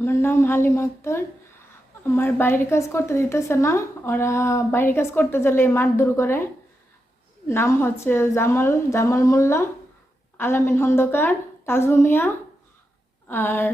আমার নাম হালিম আক্তার। আমার বাড়ির কাজ করতে দিতেছে না। ওরা বাড়ির কাজ করতে গেলে মারধর করে। নাম হচ্ছে জামাল জামাল মোল্লা, আলামিন খন্দকার তাজু মিয়া, আর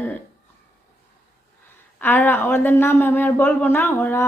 আর ওদের নাম আমি আর বলব না। ওরা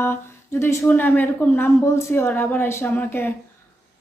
যদি শুনে আমি এরকম নাম বলছি, ওরা আবার এসে আমাকে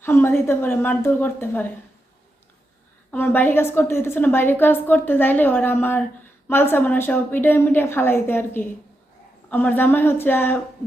হাম্মা দিতে পারে, মারধর করতে পারে। আমার বাড়ির কাজ করতে দিতেছে না। বাইরে কাজ করতে যাইলে ওরা আমার মাল সামান সব পিঠে মিডিয়া ফালাই দিতে আর কি। আমার জামাই হচ্ছে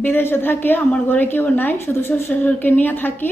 বিদেশে থাকে, আমার ঘরে কেউ নাই, শুধু শ্বশুর শ্বশুরকে নিয়ে থাকি।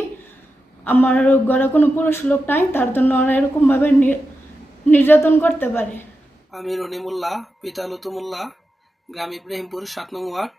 আমার ঘরে কোনো পুরুষ লোক নাই, তার জন্য ওরা এরকমভাবে নির্যাতন করতে পারে। আমি রনিমুল্লাহ পিতা লতুমুল্লাহ গ্রাম ইব্রাহিমপুর, সাত নং ওয়ার্ড।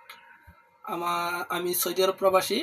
আমার আমি সৌদি আরব প্রবাসী।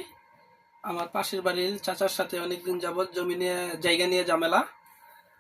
আমার পাশের বাড়ির চাচার সাথে অনেকদিন যাবৎ জমি নিয়ে, জায়গা নিয়ে ঝামেলা।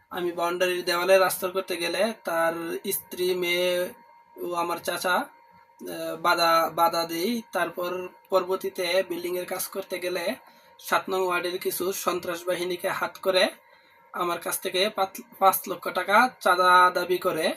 আমি বাউন্ডারির দেওয়ালে রাস্তা করতে গেলে তার স্ত্রী, মেয়ে ও আমার চাচা বাধা বাধা দেই। তারপর পরবর্তীতে বিল্ডিংয়ের কাজ করতে গেলে সাত নং ওয়ার্ডের কিছু সন্ত্রাস বাহিনীকে হাত করে আমার কাছ থেকে পাঁচ- লক্ষ টাকা চাঁদা দাবি করে।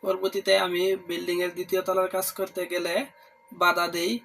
পরবর্তীতে আমি বিল্ডিং এর দ্বিতীয় তলার কাজ করতে গেলে বাধা দেই।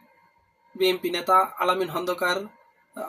বিএনপি নেতা আলামিন খন্দকার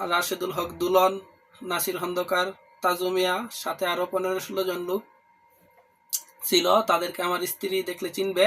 রাশেদুল হক দুলন, নাসির খন্দকার তাজুমিয়া, সাথে আরও পনেরো ষোলো জন লোক ছিল। তাদেরকে আমার স্ত্রী দেখলে চিনবে।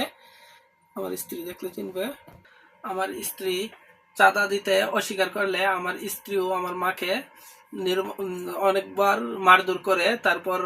আমার স্ত্রী দেখলে চিনবে। আমার স্ত্রী চাঁদা দিতে অস্বীকার করলে আমার স্ত্রীও আমার মাকে অনেকবার মারধর করে, তারপর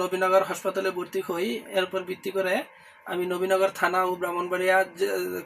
নবীনগর হাসপাতালে ভর্তি হই। এরপর ভিত্তি করে আমি নবীনগর থানা ও ব্রাহ্মণবাড়িয়া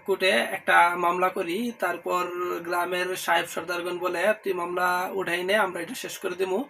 কোর্টে একটা মামলা করি। তারপর গ্রামের সাহেব সর্দারগণ বলে, তুই মামলা উঠাই নে, আমরা এটা শেষ করে দিমু।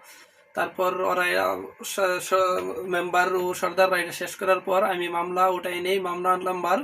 তারপর ওরা মেম্বার ও সর্দাররা এটা শেষ করার পর আমি মামলা উঠাই নেই। মামলা নাম্বার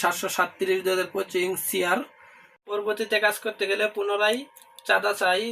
সাতশো সাতত্রিশ দু হাজার পঁচিশ সিআর। পরবর্তীতে কাজ করতে গেলে পুনরায় চাঁদা চাই।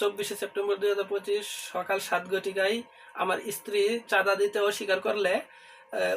চব্বিশে সেপ্টেম্বর, দুই হাজার পঁচিশ সকাল সাত ঘটিকায় আমার স্ত্রী চাঁদা দিতে অস্বীকার করলে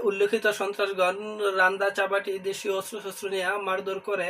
উল্লেখিত সন্ত্রাসগণ রান্দা, চাবাটি, দেশীয় অস্ত্রশস্ত্র নিয়ে মারধর করে,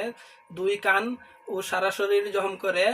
দুই কান ও সারা শরীর জখম করে,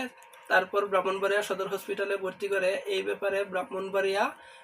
তারপর ব্রাহ্মণবাড়িয়া সদর হসপিটালে ভর্তি করে। এই ব্যাপারে ব্রাহ্মণবাড়িয়া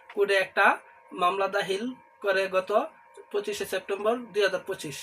কোর্টে একটা মামলা দাখিল করে গত পঁচিশে সেপ্টেম্বর দুই হাজার পঁচিশ।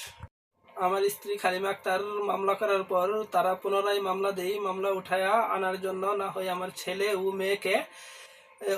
আমার স্ত্রী খালিমা আক্তার মামলা করার পর তারা পুনরায় মামলা দেই মামলা উঠায়া আনার জন্য না হয় আমার ছেলে ও মেয়েকে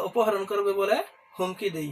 অপহরণ করবে বলে হুমকি দেই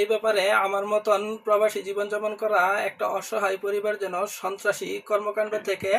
এই ব্যাপারে আমার মতন প্রবাসী জীবনযাপন করা একটা অসহায় পরিবার যেন সন্ত্রাসী কর্মকাণ্ড থেকে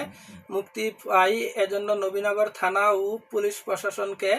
মুক্তি পায়, এজন্য নবীনগর থানা ও পুলিশ প্রশাসনকে,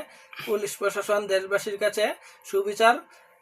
পুলিশ প্রশাসন দেশবাসীর কাছে সুবিচার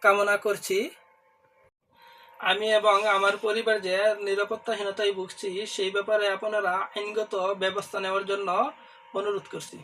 কামনা করছি। আমি এবং আমার পরিবার যে নিরাপত্তাহীনতায় ভুগছি, সেই ব্যাপারে আপনারা আইনগত ব্যবস্থা নেওয়ার জন্য অনুরোধ করছি।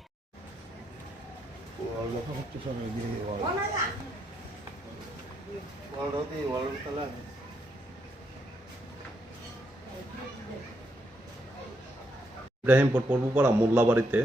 ইব্রাহিমপুর পূর্বপাড়া মোল্লাবাড়িতে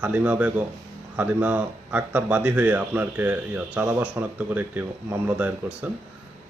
হালিমা বেগম, হালিমা আক্তার বাদী হয়ে আপনাকে ইয়া চাঁদাবাস শনাক্ত করে একটি মামলা দায়ের করছেন,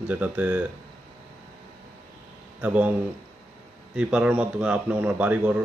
যেটাতে এবং এই পাড়ার মাধ্যমে আপনি ওনার বাড়িঘর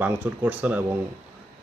ভাঙচুর করছেন এবং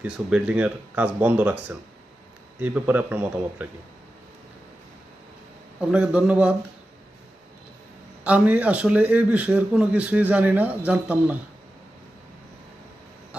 কিছু বিল্ডিংয়ের কাজ বন্ধ রাখছেন। এই ব্যাপারে আপনার মতামতটা কি? আপনাকে ধন্যবাদ। আমি আসলে এই বিষয়ের কোনো কিছুই জানি না, জানতাম না।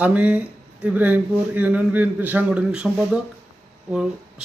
আমি ইব্রাহিমপুর ইউনিয়ন বিএনপির সাংগঠনিক সম্পাদক ও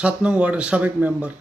সাত নং ওয়ার্ডের সাবেক মেম্বার।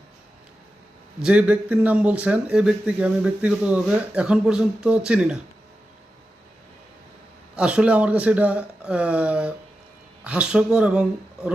যে ব্যক্তির নাম বলছেন, এই ব্যক্তিকে আমি ব্যক্তিগতভাবে এখন পর্যন্ত চিনি না। আসলে আমার কাছে এটা হাস্যকর এবং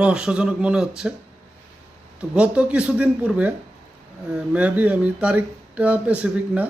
রহস্যজনক মনে হচ্ছে। তো গত কিছুদিন পূর্বে মেবি আমি তারিখটা স্পেসিফিক না।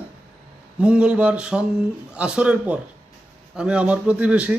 মঙ্গলবার সন আসরের পর আমি আমার প্রতিবেশী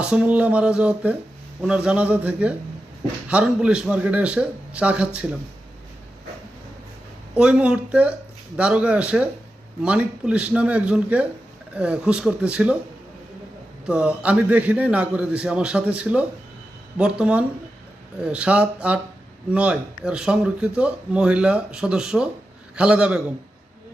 আসমুল্লাহ মারা যাওয়াতে ওনার জানাজা থেকে হারুন পুলিশ মার্কেটে এসে চা খাচ্ছিলাম। ওই মুহূর্তে দারোগা এসে মানিক পুলিশ নামে একজনকে খুশ করতেছিল। তো আমি দেখি নাই, না করে দিছি। আমার সাথে ছিল বর্তমান সাত, আট নয়, এর সংরক্ষিত মহিলা সদস্য খালেদা বেগম।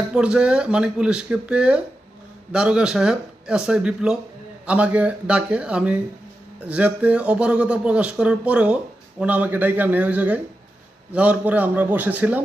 এক পর্যায়ে মানিক পুলিশকে পেয়ে দারোগা সাহেব এসআই বিপ্লব আমাকে ডাকে। আমি যেতে অপারগতা প্রকাশ করার পরেও ওনা আমাকে ডাইকা নেয় ওই জায়গায়। যাওয়ার পরে আমরা বসেছিলাম।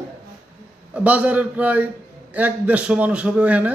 বাজারের প্রায় এক দেড়শো মানুষ হবে ওখানে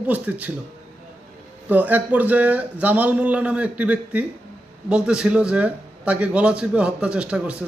উপস্থিত ছিল। তো এক পর্যায়ে জামাল মোল্লা নামে একটি ব্যক্তি বলতেছিল যে তাকে গলা চিপে হত্যা চেষ্টা করছে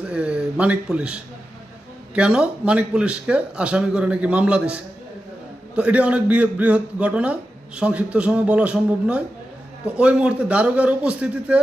মানিক পুলিশ। কেন? মানিক পুলিশকে আসামি করে নাকি মামলা দিছে। তো এটি অনেক বৃহৎ ঘটনা, সংক্ষিপ্ত সময় বলা সম্ভব নয়। তো ওই মুহূর্তে দারোগার উপস্থিতিতে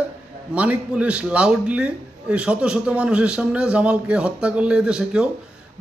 মানিক পুলিশ লাউডলি এই শত শত মানুষের সামনে জামালকে হত্যা করলে এদেশে কেউ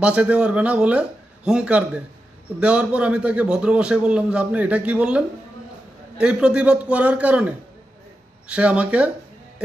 বাঁচাতে পারবে না বলে হুঙ্কার দেয়। তো দেওয়ার পর আমি তাকে ভদ্রভাষায় বললাম যে, আপনি এটা কি বললেন? এই প্রতিবাদ করার কারণে সে আমাকে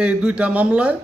এই দুইটা মামলায়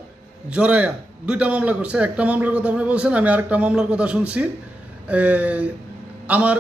জড়াইয়া দুইটা মামলা করছে। একটা মামলার কথা আপনি বলছেন, আমি আরেকটা মামলার কথা শুনছি। আমার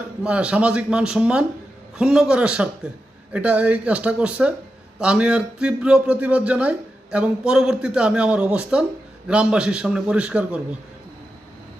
সামাজিক মান সম্মান ক্ষুণ্ণ করার স্বার্থে এটা এই কাজটা করছে। আমি আর তীব্র প্রতিবাদ জানাই এবং পরবর্তীতে আমি আমার অবস্থান গ্রামবাসীর সামনে পরিষ্কার করব।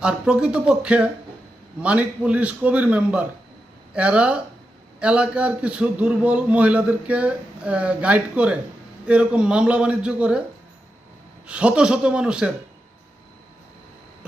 আর প্রকৃতপক্ষে মানিক পুলিশ কবির মেম্বার, এরা এলাকার কিছু দুর্বল মহিলাদেরকে গাইড করে, এরকম মামলা বাণিজ্য করে। শত শত মানুষের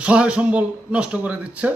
সহায় সম্বল নষ্ট করে দিচ্ছে।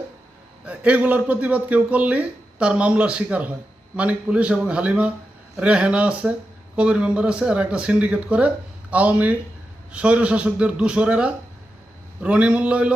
এইগুলোর প্রতিবাদ কেউ করলেই তার মামলার শিকার হয়। মানিক পুলিশ এবং হালিমা রেহেনা আছে, কবির মেম্বার আছে আর একটা সিন্ডিকেট করে। আওয়ামী স্বৈরশাসকদের দূষরেরা রনিমূল্য হইল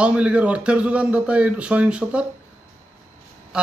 আওয়ামী লীগের অর্থের যোগানদাতা এই সহিংসতার।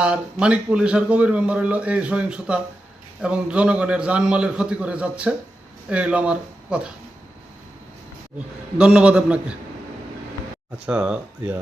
আর মানিক পুলিশ আর কবির মেম্বার হইল এই সহিংসতা এবং জনগণের জানমালের ক্ষতি করে যাচ্ছে। এই হলো আমার কথা। ধন্যবাদ আপনাকে। আচ্ছা ইয়া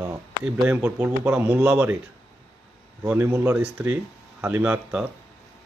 ইব্রাহিমপুর পূর্বপাড়া মোল্লাবাড়ির রনি মোল্লার স্ত্রী হালিমা আক্তার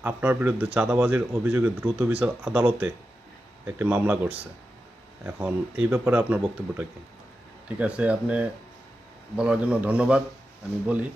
আপনার বিরুদ্ধে চাঁদাবাজির অভিযোগে দ্রুত বিচার আদালতে একটি মামলা করছে। এখন এই ব্যাপারে আপনার বক্তব্যটা কি? ঠিক আছে আপনি বলার জন্য ধন্যবাদ আমি বলি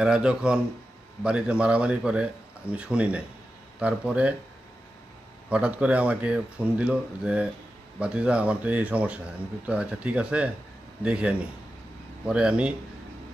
এরা যখন বাড়িতে মারামারি করে আমি শুনি নাই। তারপরে হঠাৎ করে আমাকে ফোন দিল যে বাতিজা, আমার তো এই সমস্যা। আমি তো আচ্ছা ঠিক আছে, দেখি আমি পরে আমি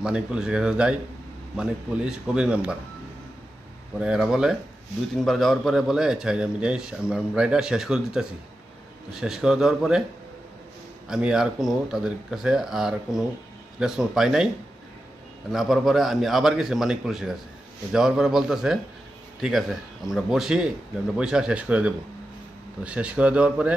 মানিক পুলিশের কাছে যাই। Manik police Kabir member. পরে এরা বলে, দুই, তিনবার যাওয়ার পরে বলে আচ্ছা আমি যাই এটা শেষ করে দিতেছি। তো শেষ করে দেওয়ার পরে আমি আর কোনো তাদের কাছে আর কোনো রেসপন্স পাই নাই। না পাওয়ার পরে আমি আবার গেছি মানিক পুলিশের কাছে। তো যাওয়ার পরে বলতেছে, ঠিক আছে, আমরা বসি, আমরা বৈশা শেষ করে দেব। তো শেষ করে দেওয়ার পরে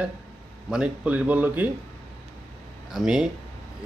মানিক পুলিশ বলল কি, আমি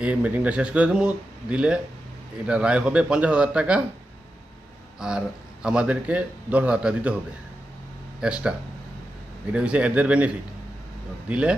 এই মিটিংটা শেষ করে দেবো, দিলে এটা রায় হবে পঞ্চাশ হাজার টাকা আর আমাদেরকে দশ হাজার টাকা দিতে হবে এক্সট্রা এটা হচ্ছে এদের বেনিফিট দিলে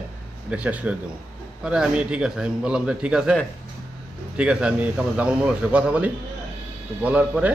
এটা শেষ করে দেবো। পরে আমি, ঠিক আছে। আমি বললাম যে, ঠিক আছে। ঠিক আছে। আমি আমার জামাল মোল্লার সাথে কথা বলি। তো বলার পরে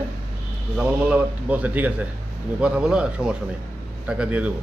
জামাল মোল্লা বলছে, ঠিক আছে, তুমি কথা বলো আর সমস্যা নেই, টাকা দিয়ে দেবো।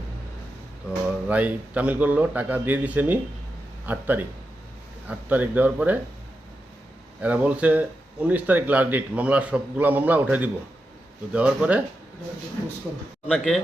তো রাই তামিল করল, টাকা দিয়ে দিছি আমি আট তারিখ। আট তারিখ দেওয়ার পরে এরা বলছে, উনিশ তারিখ লাস্ট ডেট, মামলা, সবগুলো মামলা উঠে দিব। তো দেওয়ার পরে আপনাকে,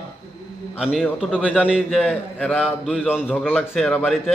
আমি অতটুকু জানি যে এরা দুইজন ঝগড়া লাগছে এরা বাড়িতে।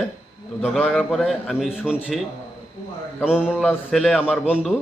তো ঝগড়া লাগার পরে আমি শুনছি কামরুল মোল্লার ছেলে আমার বন্ধু,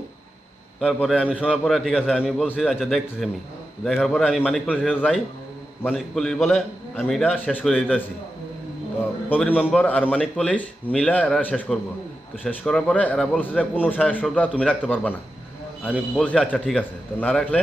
তারপরে আমি শোনার পরে ঠিক আছে, আমি বলছি আচ্ছা দেখতেছি আমি দেখার পরে আমি মানিক পুলিশের কাছে যাই মানিক পুলিশ বলে, আমি এটা শেষ করে দিতেছি। তো কবির মেম্বার আর মানিক পুলিশ মিলা এরা শেষ করব। তো শেষ করার পরে এরা বলছে যে, কোনো সাহেব তুমি রাখতে পারবে না। আমি বলছি আচ্ছা ঠিক আছে। তো না রাখলে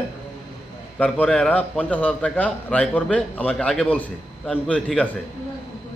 তারপরে এরা পঞ্চাশ হাজার টাকা রায় করবে, আমাকে আগে বলছে। তো আমি বলছি, ঠিক আছে।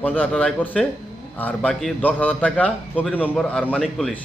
পঞ্চাশ হাজার রায় করছে, আর বাকি দশ হাজার টাকা কবির মেম্বার আর মানিক পুলিশ,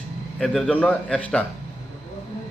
এদের জন্য এক্সট্রা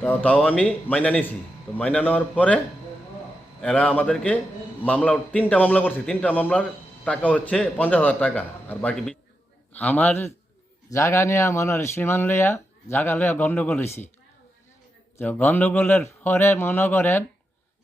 তাও তাও আমি মাইনা নিছি তো মাইনা নেওয়ার পরে এরা আমাদেরকে মামলা, তিনটা মামলা করছি। তিনটা মামলার টাকা হচ্ছে পঞ্চাশ হাজার টাকা, আর বাকি আমার জাগা নিয়ে মনে সীমান লইয়া জাগা লইয়া গণ্ডগোল হয়েছে তো গণ্ডগোলের পরে মনে করেন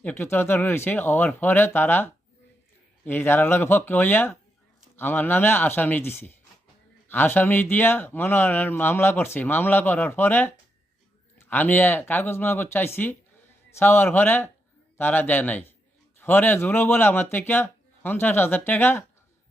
একটু তরতর হয়েছে ওর পরে তারা এই যারা লগে পক্ষে হইয়া আমার নামে আসামি দিছে। আসামি দিয়া মনে মামলা করছি। মামলা করার পরে আমি কাগজ মাগজ চাইছি, চাওয়ার পরে তারা দেয় নাই। পরে জোরো বলে আমার থেকে, পঞ্চাশ হাজার টাকা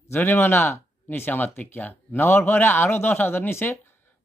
জরিমানা নিছে আমার থেকে। নেওয়ার পরে আরও দশ হাজার নিছে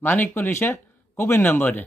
মানিক পুলিশে কবির নম্বরে।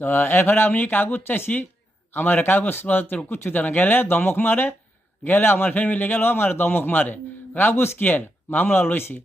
তো এরপরে আমি কাগজ চাইছি, আমার কাগজপত্র কুচ্ছু দেন গেলে দমক মারে, গেলে আমার ফ্যামিলি গেল, আমার দমক মারে। কাগজ কি আর মামলা লইছি।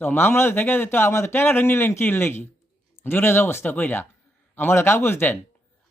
তো মামলা থেকে তো আমাদের টাকাটা নিলেন কি লেগি? জোরে অবস্থা কইরা। আমার কাগজ দেন।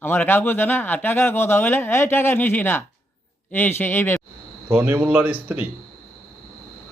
আমার কাগজ দেন না আর টাকার কথা বলে, এই টাকা নিছি না। এই রনি মোল্লার স্ত্রী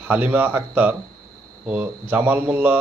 হালিমা আক্তার ও জামাল মোল্লা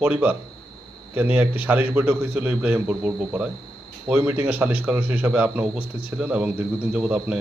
পরিবারকে নিয়ে একটি সালিশ বৈঠক হয়েছিল ইব্রাহিমপুর পূর্বপাড়ায়। ওই মিটিংয়ে সালিশকারক হিসাবে আপনি উপস্থিত ছিলেন এবং দীর্ঘদিন যাবৎ আপনি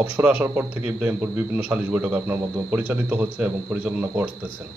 অবসরে আসার পর থেকে ইব্রাহিমপুর বিভিন্ন সালিশ বৈঠক আপনার মাধ্যমে পরিচালিত হচ্ছে এবং পরিচালনা করতেছেন।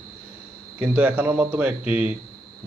কিন্তু এখানের মাধ্যমে একটি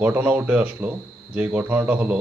ঘটনা উঠে আসলো, যে ঘটনাটা হলো,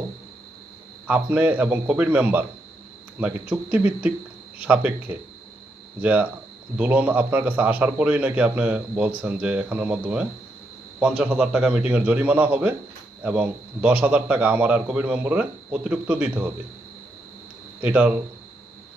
আপনি এবং কবির মেম্বার নাকি চুক্তিভিত্তিক সাপেক্ষে যে দোলন আপনার কাছে আসার পরেই নাকি আপনি বলছেন যে এখানের মাধ্যমে পঞ্চাশ হাজার টাকা মিটিংয়ের জরিমানা হবে এবং দশ হাজার টাকা আমার আর কবির মেম্বারের অতিরিক্ত দিতে হবে। এটার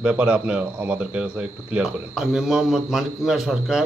ব্যাপারে আপনি আমাদেরকে একটু ক্লিয়ার করেন। আমি মোহাম্মদ মানিক মিয়া সরকার,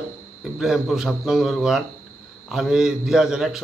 ইব্রাহিমপুর সাত নম্বর ওয়ার্ড। আমি দুই হাজার এক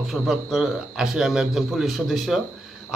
অবসরপ্রাপ্ত, আসি, আমি একজন পুলিশ সদস্য।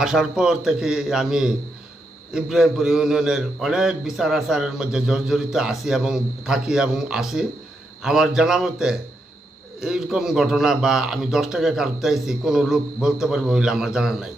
আসার পর থেকে আমি ইব্রাহিমপুর ইউনিয়নের অনেক বিচার আচারের মধ্যে জর্জরিত আসি এবং থাকি এবং আসি। আমার জানা মতে এইরকম ঘটনা বা আমি দশ টাকা কাটতে আইছি কোনো লোক বলতে পারবে বলে আমার জানা নাই।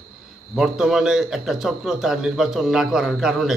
বর্তমানে একটা চক্র তার নির্বাচন না করার কারণে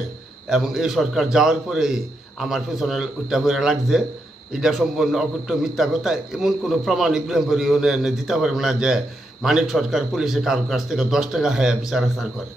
এবং এই সরকার যাওয়ার পরেই আমার পেছনে উঠটা করে লাগছে। এটা সম্পূর্ণ অকুট্ট মিথ্যা কথা। এমন কোনো প্রমাণ ইব্রাহিমপুর ইউনিয়নে দিতে পারবে না যে মানিক সরকার পুলিশে কারোর কাছ থেকে দশ টাকা হ্যাঁ বিচার আচার করে।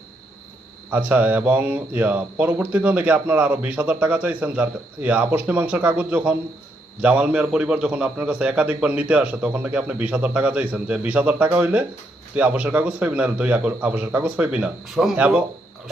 আচ্ছা এবং ইয়া পরবর্তীতে নাকি আপনারা আরও বিশ হাজার টাকা চাইছেন যার ইয়া আপোষ মীমাংসার কাগজ যখন জামাল মিয়ার পরিবার যখন আপনার কাছে একাধিকবার নিতে আসে তখন নাকি আপনি বিশ হাজার টাকা চাইছেন যে বিশ হাজার টাকা হইলে তুই আবাসের কাগজ পাইবি না তুই আবাসের কাগজ পাইবি না।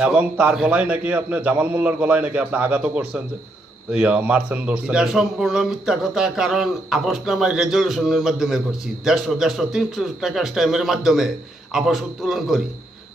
এবং তার। গলায় নাকি আপনি জামাল মোল্লার গলায় নাকি আপনি আঘাত করছেন যে মারছেন ধরছেন। এটা সম্পূর্ণ মিথ্যা কথা কারণ আপোষনামায় রেজলিউশনের মাধ্যমে করছি। দেড়শো দেড়শো তিনশো টাকা স্ট্যাম্পের মাধ্যমে আপোষ উত্তোলন করি।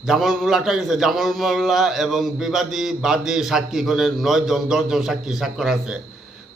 জামাল মোল্লাটা গেছে জামাল মোল্লা এবং বিবাদী বাদী সাক্ষী করে নয় জন দশজন সাক্ষী স্বাক্ষর আছে।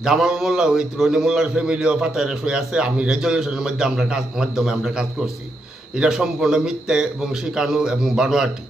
জামাল মোল্লা ওই রনি মোল্লার ফ্যামিলিও পাতারে শুয়ে আছে, আমি রেজলিউশনের মধ্যে আমরা কাজ, মাধ্যমে আমরা কাজ করছি। এটা সম্পূর্ণ মিথ্যে এবং শিকানু এবং বানোয়াটি।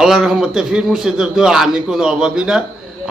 আল্লাহ রহমতে ফির মুর্শিদের দোয়া, আমি কোনো অভাবই না।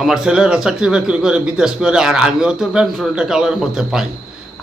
আমার ছেলেরা চাকরি বাকরি করে বিদেশ করে, আর আমিও তো পেনশনটা কালার মধ্যে পাই।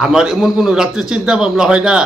আমার এমন কোনো রাত্রে চিন্তা ভাবনা হয় না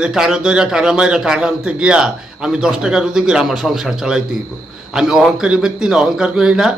যে কারও দইরা, কারও মাইরা, কার আনতে গিয়া আমি দশ টাকা রুদি করে আমার সংসার চালাইতে হইব। আমি অহংকারী ব্যক্তি না, অহংকার করি না।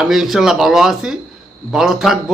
আমি ইনশাল্লাহ ভালো আছি, ভালো থাকব,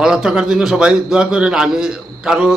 ভালো থাকার জন্য সবাই দোয়া করেন, আমি কারও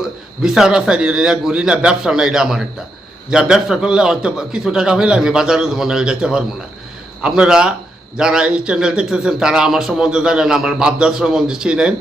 বিচার আচারি না ঘুরি না, ব্যবসা না, এটা আমার একটা। যা ব্যবসা করলে হয়তো কিছু টাকা হইলে আমি বাজারে দেবো না যেতে পারব না। আপনারা যারা এই চ্যানেল দেখতেছেন, তারা আমার সম্বন্ধে জানেন, আমার বাপদার সম্বন্ধে চিনেন।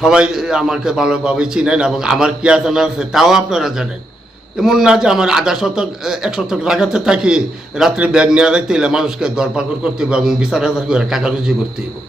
সবাই আমাকে ভালোভাবে চিনেন এবং আমার কি আছে না আছে তাও আপনারা জানেন। এমন না যে আমার আধা শতক, এক শতক জায়গাতে থাকি, রাত্রে ব্যাগ নিয়ে যাইতে হলে মানুষকে দরপাকড় করতে হবে এবং বিচার আচার করে টাকা রুজি করতে হবে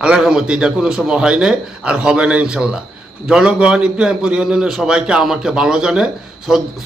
আল্লাহর রহমতে এটা কোনো সময় হয় আর হবে না ইনশাল্লাহ। জনগণ ইব্রাহিমপুর ইউনিয়নের সবাইকে আমাকে ভালো জানে, শ্রদ্ধ-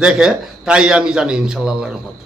দেখে- তাই আমি জানি ইনশাল্লাহ আল্লাহর রহমতে।